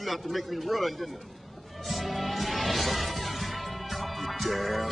you not to make me run, didn't it? You damn